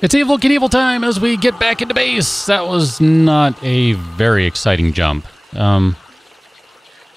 It's Evel Knievel time as we get back into base. That was not a very exciting jump. Um,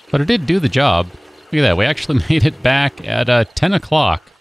but it did do the job. Look at that. We actually made it back at uh, 10 o'clock.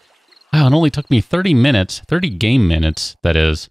Wow, it only took me 30 minutes, 30 game minutes, that is,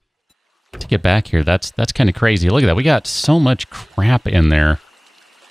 to get back here. That's that's kind of crazy. Look at that. We got so much crap in there.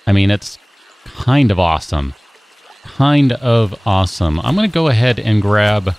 I mean, it's kind of awesome. Kind of awesome. I'm going to go ahead and grab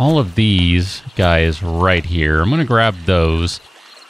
all of these guys right here. I'm going to grab those.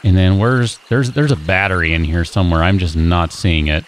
And then where's there's there's a battery in here somewhere. I'm just not seeing it.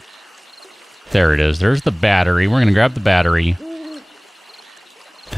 There it is. There's the battery. We're going to grab the battery.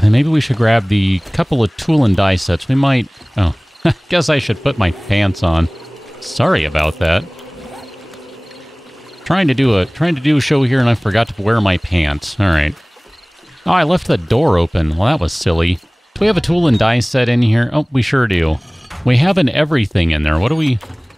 And maybe we should grab the couple of tool and die sets. We might... Oh, guess I should put my pants on. Sorry about that. Trying to do a trying to do a show here and I forgot to wear my pants. All right. Oh, I left the door open. Well, that was silly. Do we have a tool and die set in here? Oh, we sure do. We have an everything in there. What do we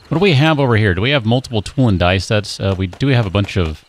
what do we have over here? Do we have multiple tool and die sets? Uh, we do have a bunch of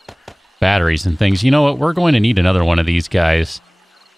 batteries and things. You know what? We're going to need another one of these guys.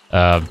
Uh,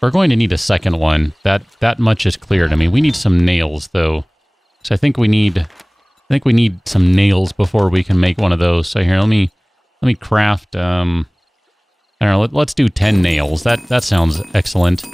we're going to need a second one. That that much is clear to me. We need some nails though. So I think we need I think we need some nails before we can make one of those. So here, let me let me craft um I don't know, let, let's do 10 nails. That that sounds excellent.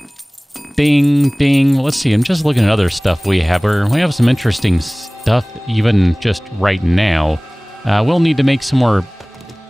Ding, ding. Let's see, I'm just looking at other stuff we have. We have some interesting stuff even just right now. Uh, we'll need to make some more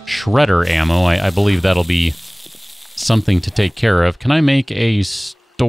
shredder ammo. I, I believe that'll be something to take care of. Can I make a storage,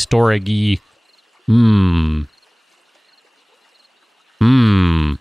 storage? Hmm. Hmm.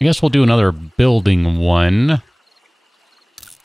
I guess we'll do another building one.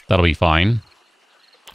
That'll be fine.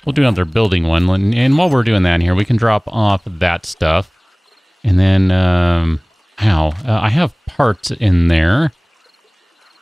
We'll do another building one. And while we're doing that here, we can drop off that stuff. And then, um, how? Uh, I have parts in there.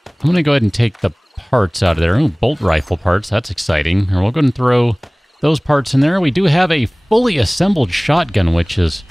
I'm going to go ahead and take the parts out of there. Ooh, bolt rifle parts. That's exciting. Or we'll go and throw those parts in there. We do have a fully assembled shotgun, which is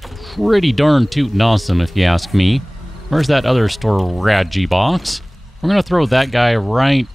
pretty darn tootin' awesome, if you ask me. Where's that other storage box? We're going to throw that guy right...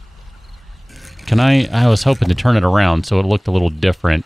Can I... I was hoping to turn it around so it looked a little different.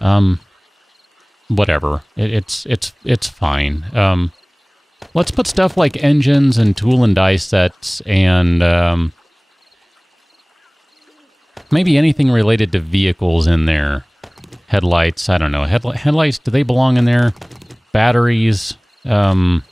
Um... Whatever. It, it's it's it's fine. Um, let's put stuff like engines and tool and die sets and um, maybe anything related to vehicles in there. Headlights, I don't know. Headli headlights, do they belong in there? Batteries, um,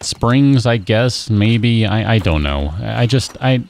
springs, I guess, maybe. I, I don't know. I just, I,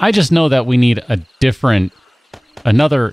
I just know that we need a different, another,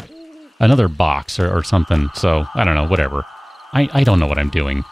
another box or, or something. So, I don't know, whatever. I, I don't know what I'm doing.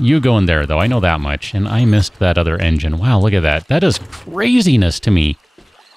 You go in there, though. I know that much. And I missed that other engine. Wow, look at that. That is craziness to me.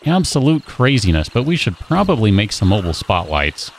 Absolute craziness, but we should probably make some mobile spotlights.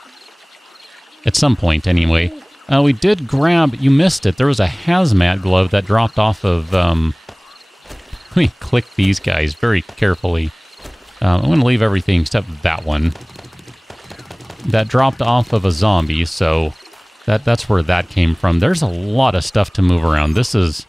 At some point, anyway. Uh, we did grab... You missed it. There was a hazmat glove that dropped off of... Um, let me click these guys very carefully. Uh, I'm going to leave everything except that one. That dropped off of a zombie, so that that's where that came from. There's a lot of stuff to move around. This is...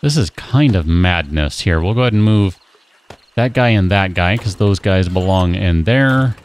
This is kind of madness here. We'll go ahead and move that guy and that guy, because those guys belong in there.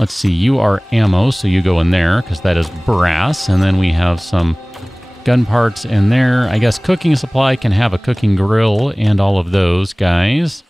Let's see, you are ammo, so you go in there, because that is brass. And then we have some gun parts in there. I guess cooking supply can have a cooking grill and all of those guys.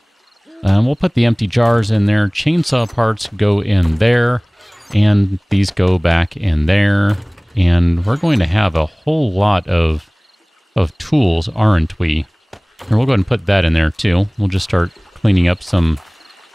Um, we'll put the empty jars in there. Chainsaw parts go in there. And these go back in there. And we're going to have a whole lot of, of tools, aren't we? And we'll go ahead and put that in there too. We'll just start cleaning up some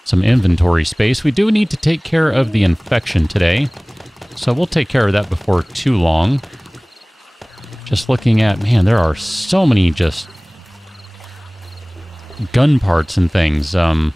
some inventory space. We do need to take care of the infection today, so we'll take care of that before too long. Just looking at, man, there are so many just gun parts and things. Um,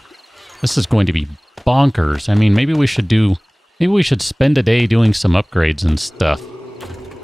this is going to be bonkers. I mean, maybe we should do, maybe we should spend a day doing some upgrades and stuff.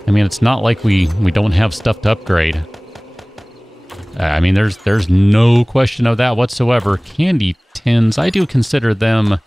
I mean, it's not like we, we don't have stuff to upgrade. I mean, there's there's no question of that whatsoever. Candy tins, I do consider them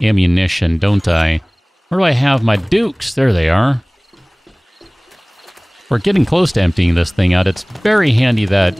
ammunition, don't I? Where do I have my dukes? There they are. We're getting close to emptying this thing out. It's very handy that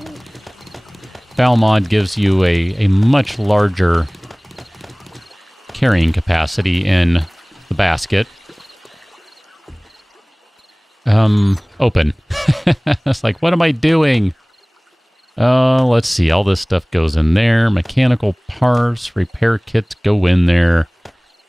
Valmod gives you a, a much larger carrying capacity in the basket. Um, open. it's like, what am I doing? Uh, let's see. All this stuff goes in there. Mechanical parts, repair kits go in there.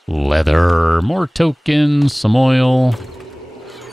Leather, more tokens, some oil.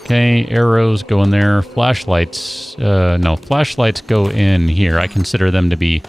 Okay, arrows go in there. Flashlights, uh, no, flashlights go in here. I consider them to be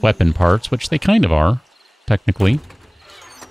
weapon parts, which they kind of are, technically.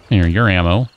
Here, your ammo.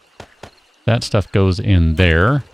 That stuff goes in there.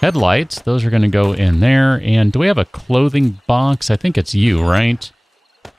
Headlights, those are going to go in there. And do we have a clothing box? I think it's you, right?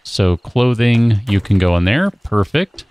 So clothing, you can go in there. Perfect.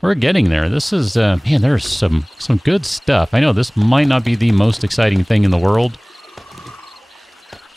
We're getting there. This is, uh, man, there's some, some good stuff. I know this might not be the most exciting thing in the world.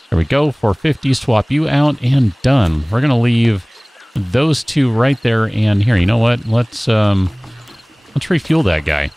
There we go. 450, swap you out, and done. We're going to leave those two right there. And here, you know what? Let's, um, let's refuel that guy.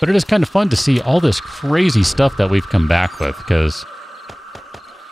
But it is kind of fun to see all this crazy stuff that we've come back with, because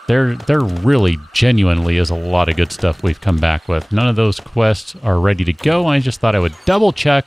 there, there really genuinely is a lot of good stuff we've come back with. None of those quests are ready to go. I just thought I would double check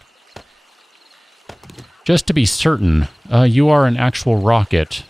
just to be certain. Uh, you are an actual rocket,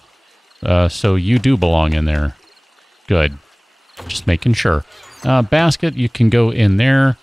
uh, so you do belong in there. Good. Just making sure. Uh, basket, you can go in there.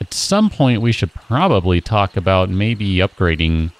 At some point, we should probably talk about maybe upgrading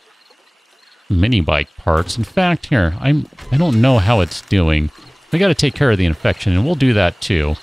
mini bike parts. In fact, here, I'm, I don't know how it's doing. We got to take care of the infection, and we'll do that too.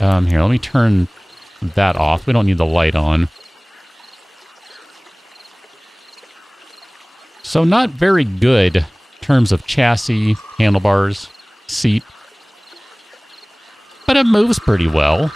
Um, here, let me turn that off. We don't need the light on. So not very good in terms of chassis, handlebars, seat. But it moves pretty well.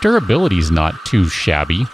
Durability's not too shabby.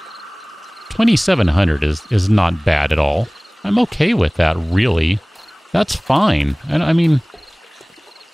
2700 is, is not bad at all. I'm okay with that, really. That's fine. And I mean,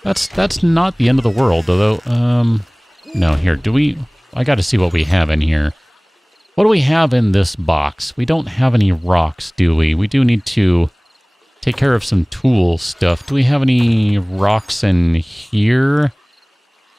that's that's not the end of the world, although, um, no, here, do we, I got to see what we have in here. What do we have in this box? We don't have any rocks, do we? We do need to take care of some tool stuff. Do we have any rocks in here?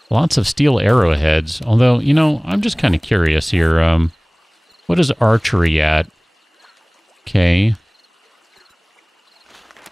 Lots of steel arrowheads, although, you know, I'm just kind of curious here. Um, what is archery at? Okay.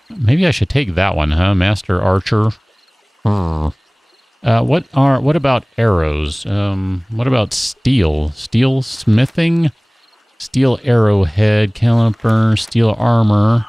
Maybe I should take that one, huh? Master Archer. Uh, what are what about arrows? Um, what about steel? Steel smithing, steel arrowhead, caliper, steel armor.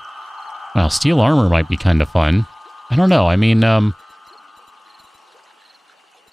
Well, steel armor might be kind of fun. I don't know. I mean, um,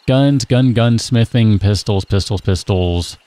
guns, gun, gun smithing, pistols, pistols, pistols,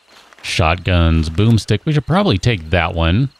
shotguns, boomstick. We should probably take that one,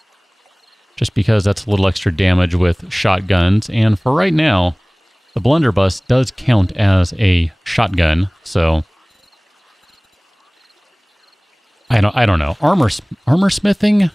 just because that's a little extra damage with shotguns. And for right now, the blunderbuss does count as a shotgun, so I don't I don't know. Armor armor smithing?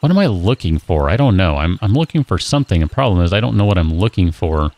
What am I looking for? I don't know. I'm I'm looking for something. The problem is I don't know what I'm looking for.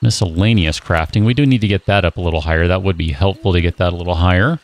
Miscellaneous crafting. We do need to get that up a little higher. That would be helpful to get that a little higher.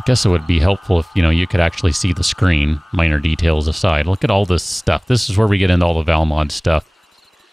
I guess it would be helpful if, you know, you could actually see the screen, minor details aside. Look at all this stuff. This is where we get into all the Valmod stuff.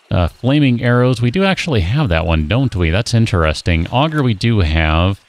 Uh, flaming arrows, we do actually have that one, don't we? That's interesting. Auger we do have.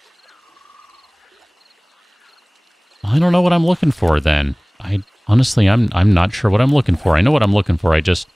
I don't know what I'm looking for then. I honestly, I'm I'm not sure what I'm looking for. I know what I'm looking for. I just,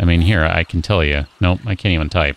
I mean, here I can tell you. Nope, I can't even type.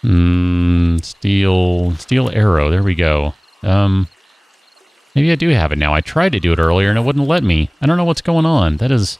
Hmm, steel, steel arrow. There we go. Um, maybe I do have it now. I tried to do it earlier and it wouldn't let me. I don't know what's going on. That is,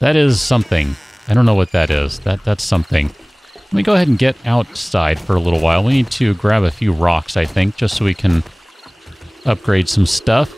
that is something. I don't know what that is. That That's something. Let me go ahead and get outside for a little while. We need to grab a few rocks, I think, just so we can upgrade some stuff.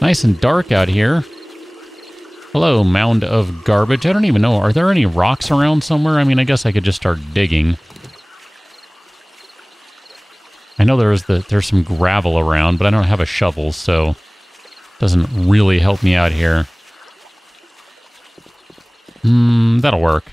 Nice and dark out here. Hello, mound of garbage. I don't even know. Are there any rocks around somewhere? I mean, I guess I could just start digging. I know there's the there's some gravel around, but I don't have a shovel, so it doesn't really help me out here. Hmm, that'll work.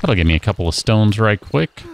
That'll give me a couple of stones right quick.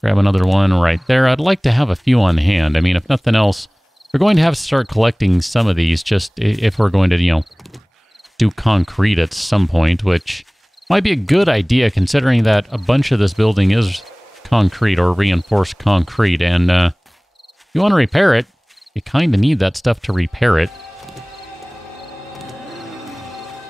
Grab another one right there. I'd like to have a few on hand. I mean, if nothing else, we're going to have to start collecting some of these just if we're going to, you know, do concrete at some point, which might be a good idea considering that a bunch of this building is concrete or reinforced concrete. And uh, you want to repair it, you kind of need that stuff to repair it.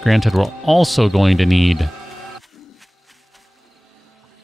Granted, we're also going to need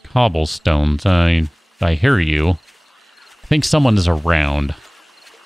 cobblestones. I, I hear you. I think someone is around.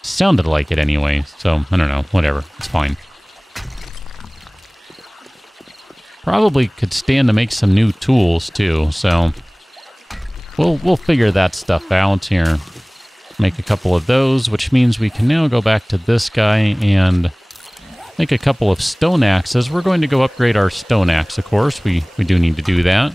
Sounded like it anyway, so I don't know. Whatever. It's fine. Probably could stand to make some new tools too, so we'll we'll figure that stuff out here. Make a couple of those, which means we can now go back to this guy and make a couple of stone axes. We're going to go upgrade our stone axe, of course. We we do need to do that.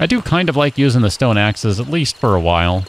I do kind of like using the stone axes, at least for a while.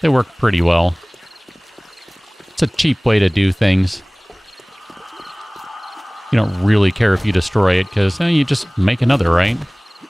They work pretty well. It's a cheap way to do things. You don't really care if you destroy it because eh, you just make another, right?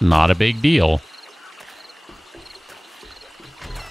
Not a big deal.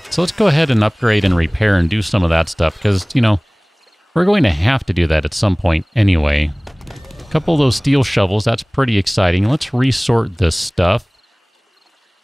So let's go ahead and upgrade and repair and do some of that stuff because, you know, we're going to have to do that at some point anyway. A couple of those steel shovels, that's pretty exciting. Let's resort this stuff.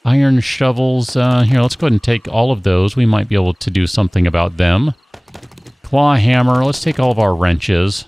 Iron shovels, uh, here, let's go ahead and take all of those. We might be able to do something about them. Claw hammer, let's take all of our wrenches.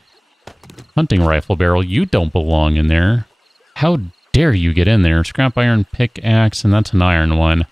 Hunting rifle barrel, you don't belong in there. How dare you get in there? Scrap iron pickaxe, and that's an iron one.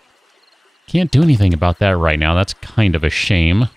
Can't do anything about that right now. That's kind of a shame.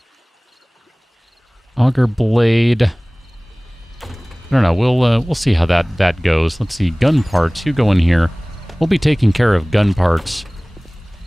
Auger blade. I don't know. We'll uh, we'll see how that that goes. Let's see. Gun parts. You go in here. We'll be taking care of gun parts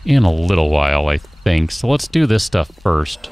in a little while, I think. So let's do this stuff first.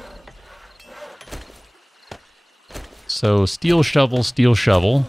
So steel shovel, steel shovel.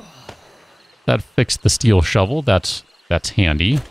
That fixed the steel shovel. That's that's handy.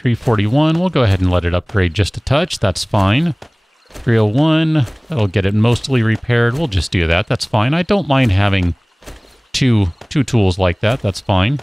341, we'll go ahead and let it upgrade just a touch. That's fine. 301, that'll get it mostly repaired. We'll just do that. That's fine. I don't mind having two two tools like that. That's fine.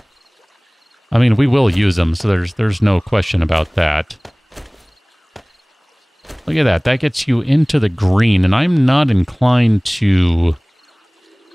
I mean, we will use them, so there's there's no question about that. Look at that. That gets you into the green, and I'm not inclined to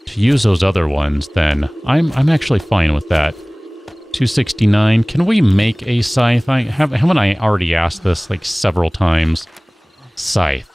to use those other ones then. I'm I'm actually fine with that. 269. Can we make a scythe? I have haven't I already asked this like several times? Scythe.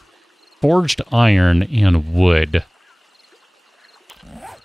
Forged iron and wood.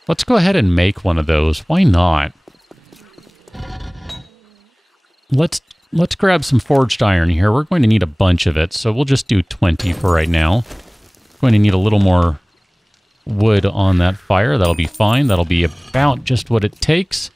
Let's go ahead and make one of those. Why not? Let's Let's grab some forged iron here. We're going to need a bunch of it, so we'll just do 20 for right now. Going to need a little more wood on that fire. That'll be fine. That'll be about just what it takes.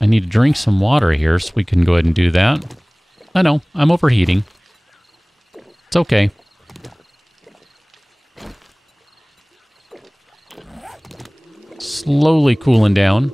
I need to drink some water here, so we can go ahead and do that. I know, I'm overheating. It's okay. Slowly cooling down.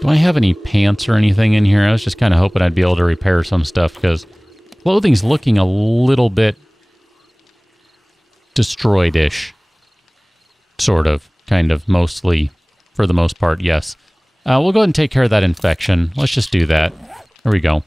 Do I have any pants or anything in here? I was just kind of hoping I'd be able to repair some stuff because clothing's looking a little bit destroyed-ish. Sort of. Kind of. Mostly. For the most part, yes. Uh, we'll go ahead and take care of that infection. Let's just do that. There we go.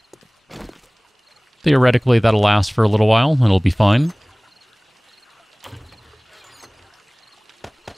Theoretically, that'll last for a little while, and it'll be fine.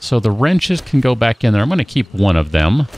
So the wrenches can go back in there. I'm going to keep one of them.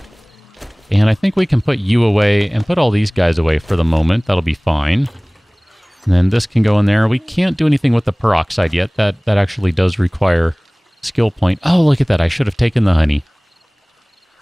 And I think we can put you away and put all these guys away for the moment. That'll be fine. And then this can go in there. We can't do anything with the peroxide yet. That, that actually does require skill point. Oh, look at that. I should have taken the honey.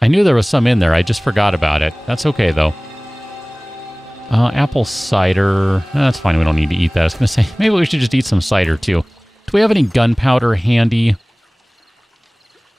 I knew there was some in there. I just forgot about it. That's okay, though. Uh, apple cider. That's fine. We don't need to eat that. I was going to say, maybe we should just eat some cider, too. Do we have any gunpowder handy?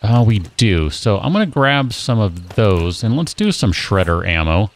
Oh, we do. So I'm going to grab some of those, and let's do some shredder ammo,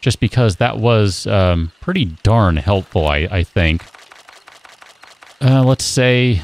just because that was um, pretty darn helpful, I, I think. Uh, let's say...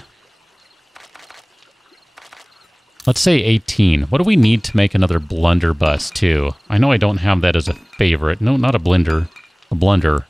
Let's say 18. What do we need to make another blunderbuss, too? I know I don't have that as a favorite. No, not a blender. A blunder.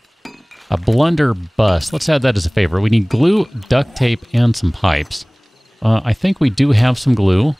A blunderbuss. Let's add that as a favorite. We need glue, duct tape, and some pipes. Uh, I think we do have some glue.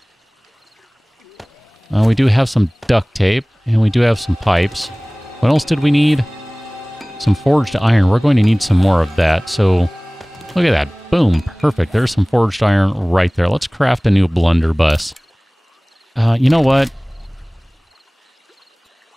Uh, we do have some duct tape, and we do have some pipes. What else did we need? Some forged iron. We're going to need some more of that, so look at that. Boom, perfect. There's some forged iron right there. Let's craft a new blunderbuss. Uh, you know what?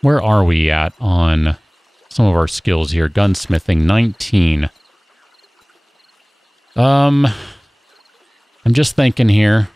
Where are we at on some of our skills here? Gunsmithing, 19. Um, I'm just thinking here.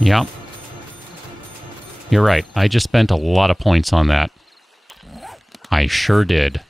Yep. Yeah. You're right. I just spent a lot of points on that. I sure did.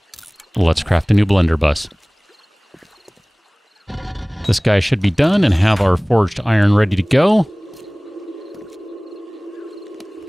Let's craft a new blender bus. This guy should be done and have our forged iron ready to go.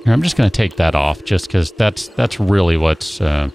I'm just going to take that off just because that's, that's really what's uh,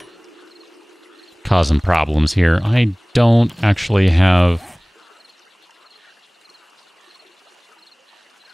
causing problems here. I don't actually have...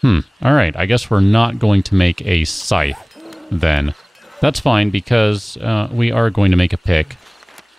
Hmm, alright, I guess we're not going to make a scythe then. That's fine because uh, we are going to make a pick.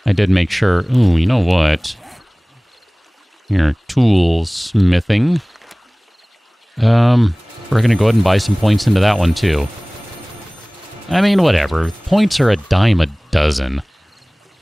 I did make sure... Ooh, you know what? Here, tool smithing. Um, we're going to go ahead and buy some points into that one too. I mean, whatever. Points are a dime a dozen.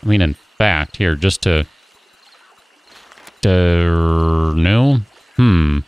I mean, in fact, here, just to... to no? Hmm.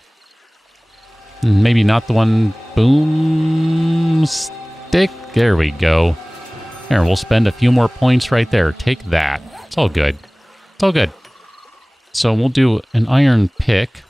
Maybe not the one... Boom... stick? There we go. Here, we'll spend a few more points right there. Take that. It's all good. It's all good. So we'll do an iron pick.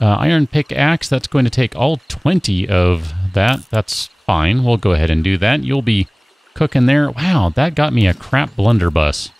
Uh, iron pickaxe, that's going to take all 20 of that. That's fine. We'll go ahead and do that. You'll be cooking there. Wow, that got me a crap blunderbuss.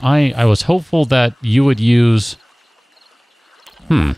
I, I was hopeful that you would use... Hmm.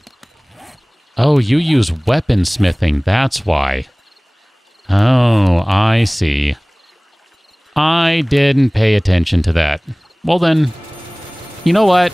Oh, you use weaponsmithing. That's why. Oh, I see. I didn't pay attention to that. Well then, you know what?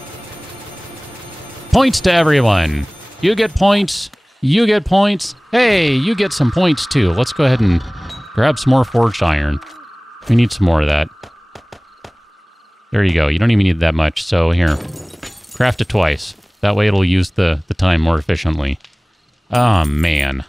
Points to everyone. You get points. You get points. Hey, you get some points too. Let's go ahead and grab some more forged iron. We need some more of that. There you go. You don't even need that much. So here, craft it twice. That way it'll use the, the time more efficiently. Oh, man.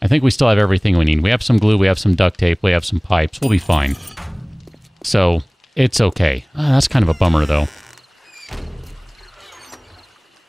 I think we still have everything we need. We have some glue, we have some duct tape, we have some pipes. We'll be fine. So, it's okay. Oh, that's kind of a bummer, though.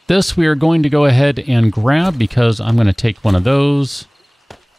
This we are going to go ahead and grab because I'm going to take one of those,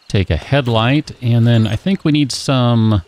take a headlight, and then I think we need some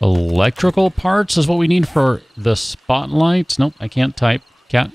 electrical parts is what we need for the spotlights. Nope, I can't type. Cat.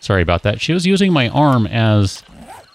Sorry about that. She was using my arm as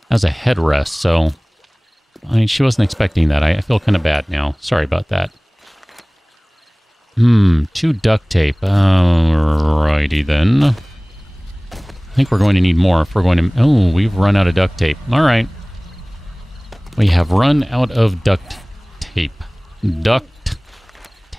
as a headrest, so I mean, she wasn't expecting that. I, I feel kind of bad now. Sorry about that. Hmm, two duct tape. Alrighty then I think we're going to need more if we're going to... Oh, we've run out of duct tape. All right. We have run out of duct tape. Duct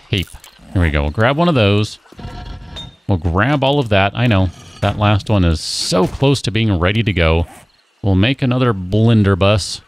tape. Here we go. We'll grab one of those. We'll grab all of that. I know. That last one is so close to being ready to go. We'll make another blunderbuss.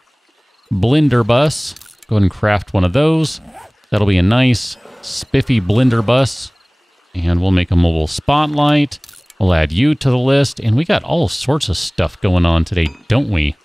Blender bus. Go ahead and craft one of those. That'll be a nice, spiffy blunderbuss. And we'll make a mobile spotlight. We'll add you to the list, and we got all sorts of stuff going on today, don't we?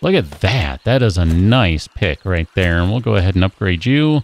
Look at that. That is a nice pick right there. And we'll go ahead and upgrade you.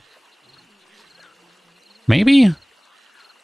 Maybe?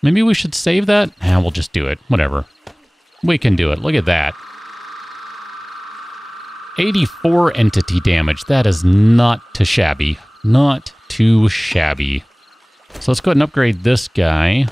Maybe we should save that? Ah, we'll just do it. Whatever. We can do it. Look at that. 84 entity damage. That is not too shabby. Not too shabby. So let's go ahead and upgrade this guy.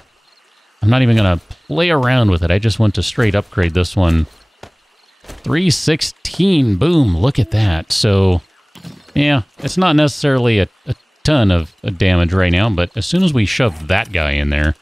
I'm not even going to play around with it. I just want to straight upgrade this one. 316. Boom. Look at that. So, yeah, it's not necessarily a, a ton of, damage right now, but as soon as we shove that guy in there,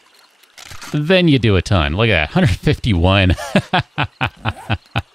then you do a ton. Look at that. 151.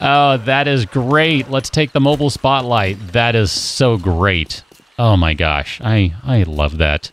oh, that is great. Let's take the mobile spotlight. That is so great. Oh my gosh. I, I love that.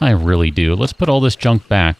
I really do. Let's put all this junk back,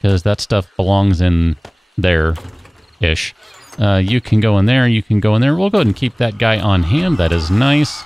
because that stuff belongs in there-ish. Uh, you can go in there, you can go in there. We'll go ahead and keep that guy on hand. That is nice.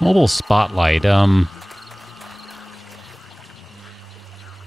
Mobile spotlight. Um,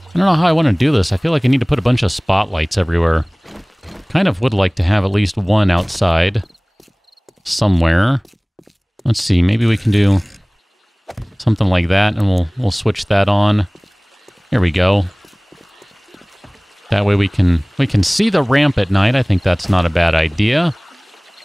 I don't know how I want to do this. I feel like I need to put a bunch of spotlights everywhere. Kind of would like to have at least one outside somewhere. Let's see, maybe we can do Something like that, and we'll we'll switch that on. Here we go. That way we can we can see the ramp at night. I think that's not a bad idea.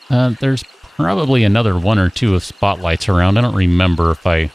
Uh, there's probably another one or two of spotlights around. I don't remember if I... I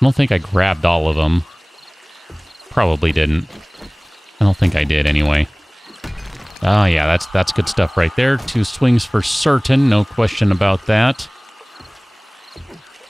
don't think I grabbed all of them. Probably didn't. I don't think I did anyway. Oh yeah, that's that's good stuff right there. Two swings for certain, no question about that.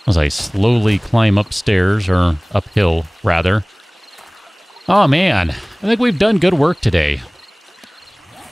as I slowly climb upstairs, or uphill, rather. Oh man, I think we've done good work today.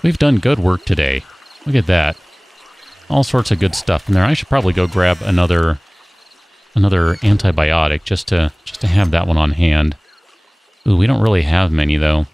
We've done good work today. Look at that. All sorts of good stuff in there. I should probably go grab another another antibiotic just to just to have that one on hand. Ooh, we don't really have many though.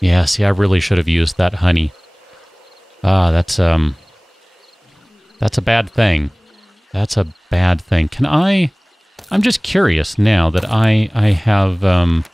Yeah, see, I really should have used that honey. Ah, that's um that's a bad thing. That's a bad thing. Can I I'm just curious now that I I have um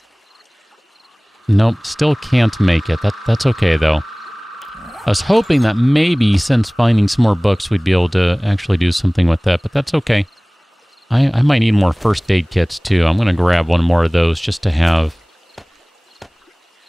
Nope, still can't make it. That that's okay though. I was hoping that maybe since finding some more books we'd be able to actually do something with that, but that's okay. I, I might need more first aid kits too. I'm going to grab one more of those just to have...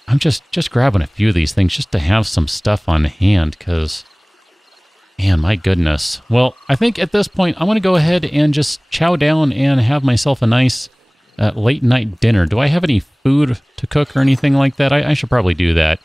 I'm just, just grabbing a few of these things just to have some stuff on hand because... Man, my goodness. Well, I think at this point I want to go ahead and just chow down and have myself a nice uh, late night dinner. Do I have any food to cook or anything like that? I, I should probably do that.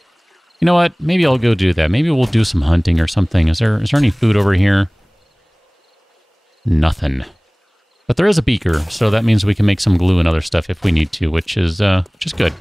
You know what? Maybe I'll go do that. Maybe we'll do some hunting or something. Is there is there any food over here? Nothing. But there is a beaker, so that means we can make some glue and other stuff if we need to, which is uh, which is good.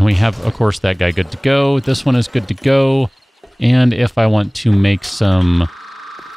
And we have, of course, that guy good to go. This one is good to go. And if I want to make some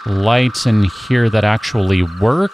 lights in here that actually work,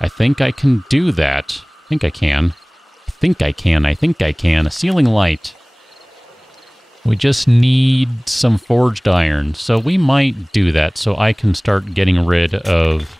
I think I can do that. I think I can. I think I can. I think I can. A ceiling light. We just need some forged iron. So we might do that so I can start getting rid of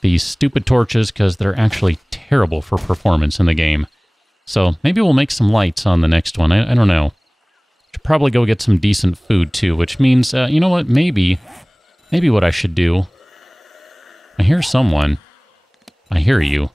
these stupid torches because they're actually terrible for performance in the game. So maybe we'll make some lights on the next one. I, I don't know. Should probably go get some decent food too, which means, uh, you know what, maybe, maybe what I should do. I hear someone. I hear you.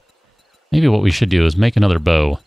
Maybe what we should do is make another bow.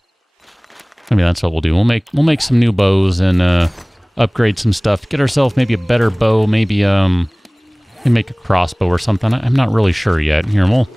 Maybe that's what we'll do. We'll make we'll make some new bows and uh, upgrade some stuff. Get ourselves maybe a better bow. Maybe um, make a crossbow or something. I'm not really sure yet. Here, we'll,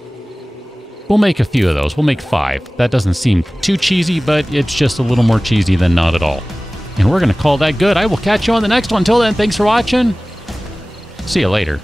we'll make a few of those. We'll make five. That doesn't seem too cheesy, but it's just a little more cheesy than not at all. And we're going to call that good. I will catch you on the next one. Until then, thanks for watching. See you later.